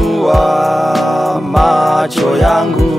Nayainua macho yangu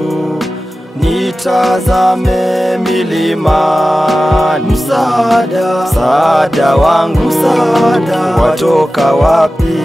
nitazame milima, msaada, msaada wangu, msaada. Watoka wapi?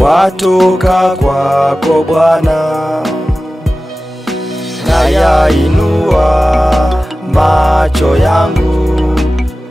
Watoka kwako Bwana. Nayainua macho yangu.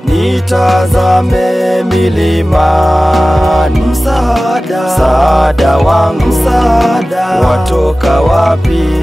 Nitazame milima, msaada, msaada wangu, msaada. Watoka wapi?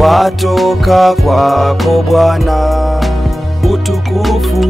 Watoka kwako Bwana. Utukufu,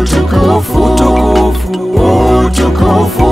Utukufu, utukufu, utukufu,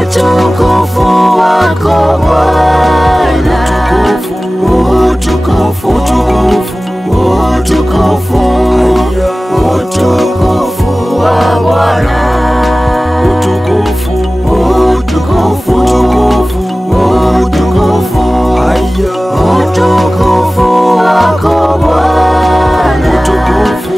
utukufu wako Bwana,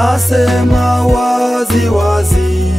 lasema wazi wazi,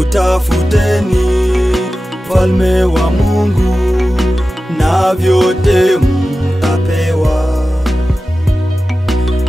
utafuteni falme wa Mungu na vyote mtapewa.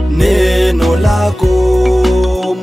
Neno lako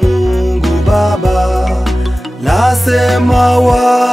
Mungu Baba lasema wazi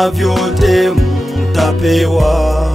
na vyote mtapewa.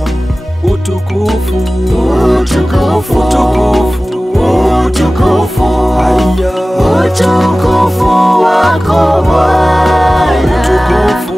Utukufu, Utukufu, utukufu, utukufu, utukufu wako Bwana, Utukufu,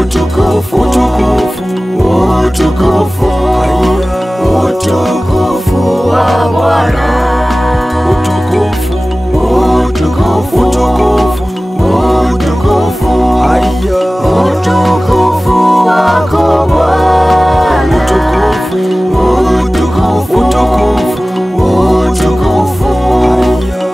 utukufu, utukufu, utukufu,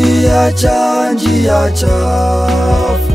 kuziacha njia chafu,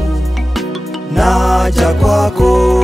naja kwako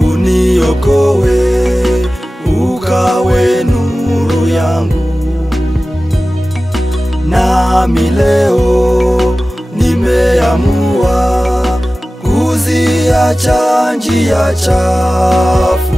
uniokowe ukawe nuru yangu. Nami leo nimeamua kuziacha njia chafu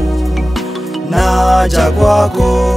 naja kwako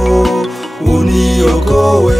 uniokoe,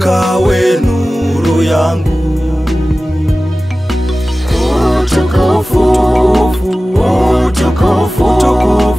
ukawe nuru yangu. Utukufu, utukufu, Utukufu,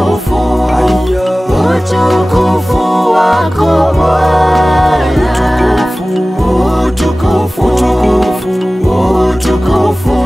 utukufu, utukufu wako Bwana, utukufu, utukufu, utukufu,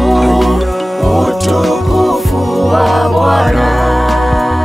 utukufu wa Bwana,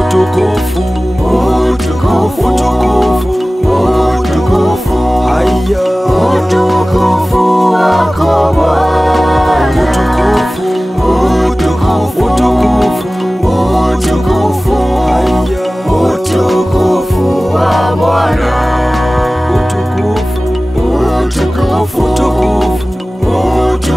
utukufu, utukufu, utukufu, utukufu, utukufu wako Bwana, utukufu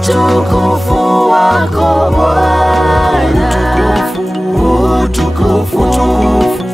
utukufu wako Bwana, utukufu, utukufu, utukufu.